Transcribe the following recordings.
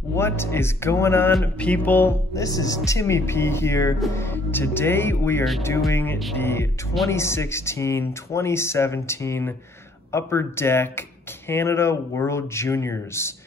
What is going on, people? This is Timmy P here. Today we are doing the 2016-2017 Upper Deck Canada World Juniors.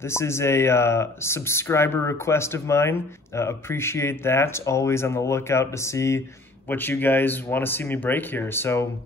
This is a uh, subscriber request of mine. Uh, appreciate that. Always on the lookout to see what you guys want to see me break here. So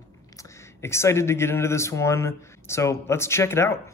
excited to get into this one. So let's check it out.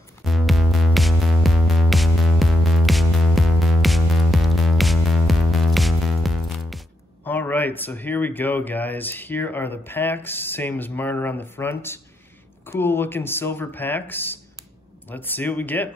All right, so here we go, guys. Here are the packs, same as Marner on the front. Cool looking silver packs. Let's see what we get.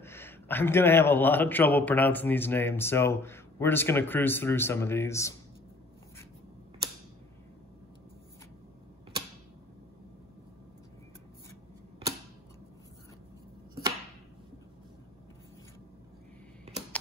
I'm gonna have a lot of trouble pronouncing these names, so we're just gonna cruise through some of these.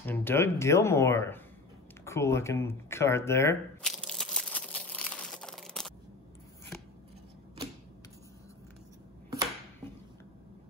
And Doug Gilmour, Cool looking card there.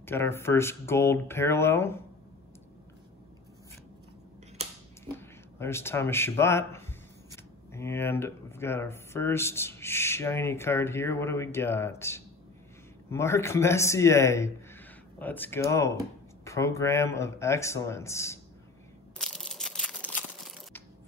Got our first gold parallel. There's Thomas Chabot. And we've got our first shiny card here. What do we got? Mark Messier. Let's go. Program of Excellence.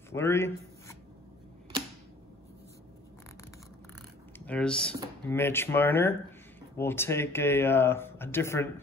Flurry. There's Mitch Marner. We'll take a, uh, a different,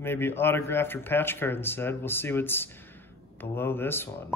maybe autographed or patch card instead. We'll see what's below this one.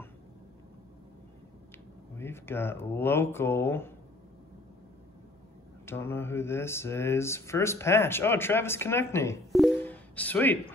We've got local. Don't know who this is. First patch. Oh, Travis Konecny. Sweet.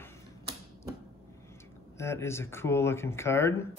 That is a cool looking card.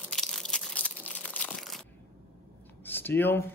Steel.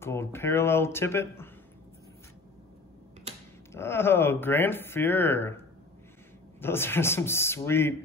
Gold parallel Tippett. Oh, Grant Fuhr. Those are some sweet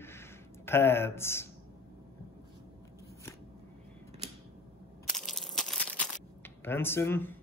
pads. Benson.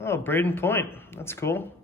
Oh, Brayden Point. That's cool.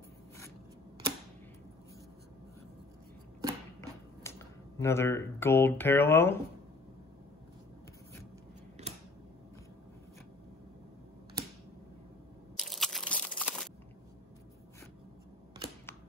Another gold parallel.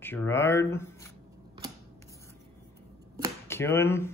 Gerard. Kewen.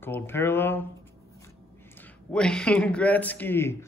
Gold parallel. Wayne Gretzky.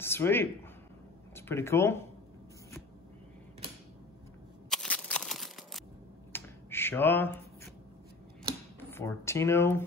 Sweet. It's pretty cool. Shaw. Fortino.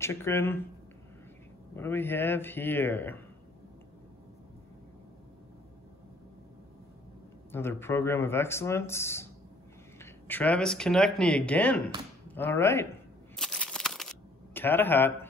Chychrun. What do we have here? Another program of excellence. Travis Konecny again. All right. Catahat.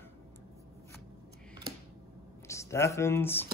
Steffens.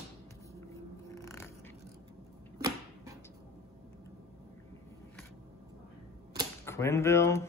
Quenneville.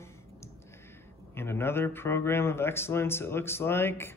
And another program of excellence, it looks like.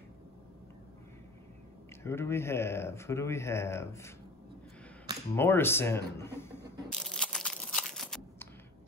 Who do we have? Who do we have? Morrison.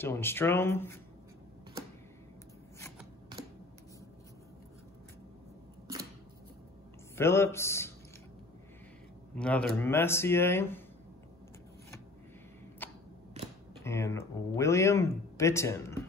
Dylan Strome. Phillips. Another Messier. And William Bitten.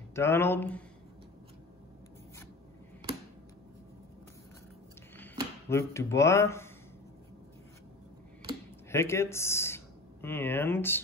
McDonald. Luc Dubois. Hicketts. And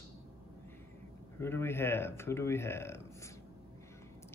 who do we have? Who do we have?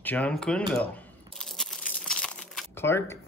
John Quenneville. Clark.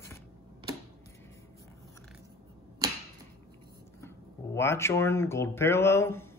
Watchorn Gold Parallel.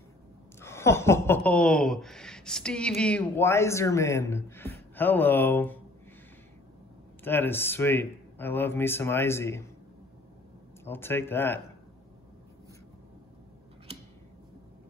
Oh, Stevie Yzerman. Hello. That is sweet. I love me some Izzy. I'll take that.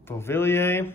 Beauvillier.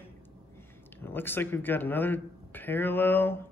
It looks like we've got another parallel,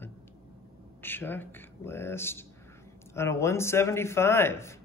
a checklist out of 175.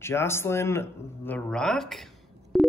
Jocelyn Larocque.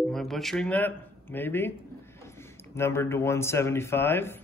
Am I butchering that? Maybe. Numbered to 175.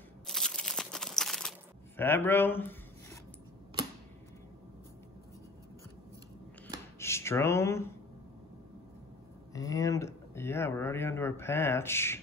Fabbro. Strome. And yeah, we're already onto our patch.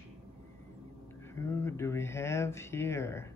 Who do we have here?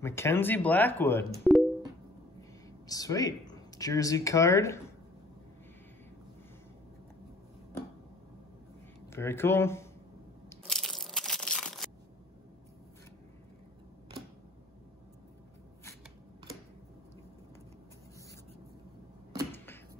Mackenzie Blackwood. Sweet. Jersey card. Very cool.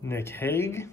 Nick Hague.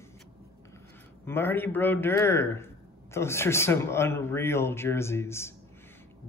Marty Brodeur. Those are some unreal jerseys.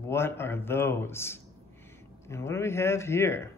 What are those? And what do we have here?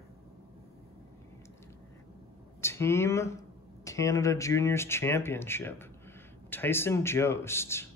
Team Canada Juniors Championship. Tyson Jost.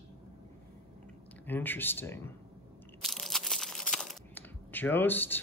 Interesting. Jost.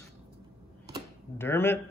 Dermott,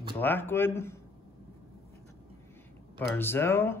Blackwood. Barzal.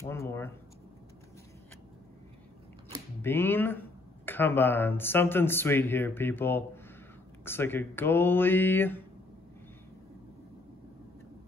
One more. Bean. Come on, something sweet here, people. Looks like a goalie.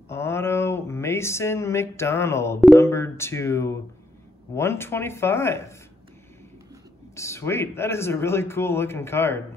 Auto Mason McDonald, numbered to 125. Sweet, that is a really cool looking card.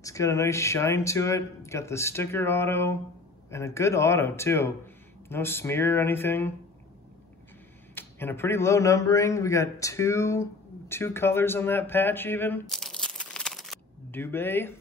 It's got a nice shine to it. Got the sticker auto and a good auto too. No smear or anything. And a pretty low numbering. We got two, two colors on that patch even. Dubé.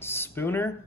Spooner.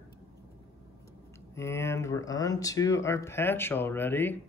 And we're on to our patch already.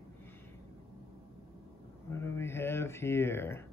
What do we have here?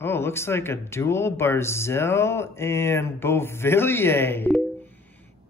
Oh, looks like a dual Barzal and Beauvillier.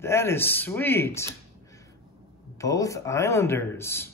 That is sweet. Both Islanders.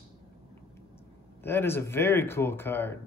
That is a very cool card.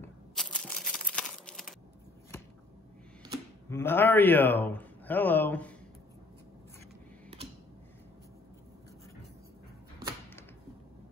Mario. Hello.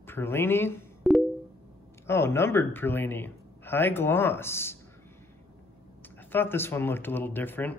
Perlini. Oh, numbered Perlini. High gloss. I thought this one looked a little different.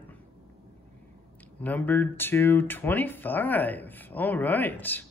Numbered to 25. All right.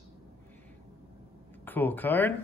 Cool card.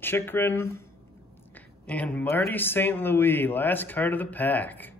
Chychrun and Marty St. Louis, last card of the pack.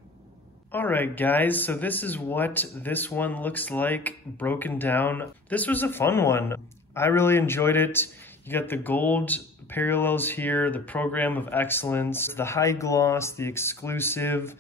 All right, guys, so this is what this one looks like broken down. This was a fun one. I really enjoyed it. You got the gold parallels here, the program of excellence, the high gloss, the exclusive,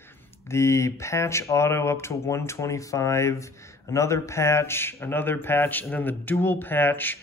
the patch auto up to 125, another patch, another patch, and then the dual patch,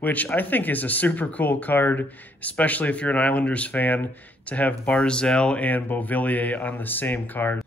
which I think is a super cool card, especially if you're an Islanders fan, to have Barzal and Beauvillier on the same card.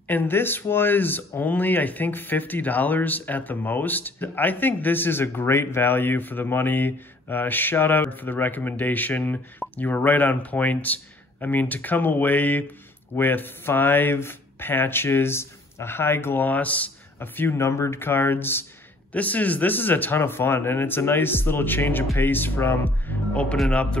And this was only, I think, $50 at the most. I think this is a great value for the money. Uh, shout out for the recommendation. You were right on point. I mean, to come away with five patches, a high gloss, a few numbered cards. This is this is a ton of fun and it's a nice little change of pace from opening up the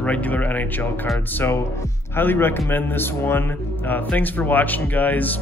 regular NHL cards. So highly recommend this one. Uh, thanks for watching guys.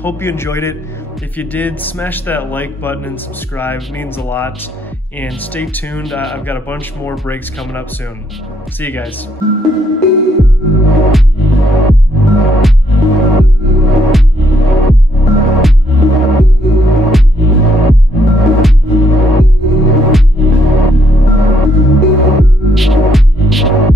Hope you enjoyed it. If you did, smash that like button and subscribe. It means a lot. And stay tuned. I've got a bunch more breaks coming up soon. See you guys.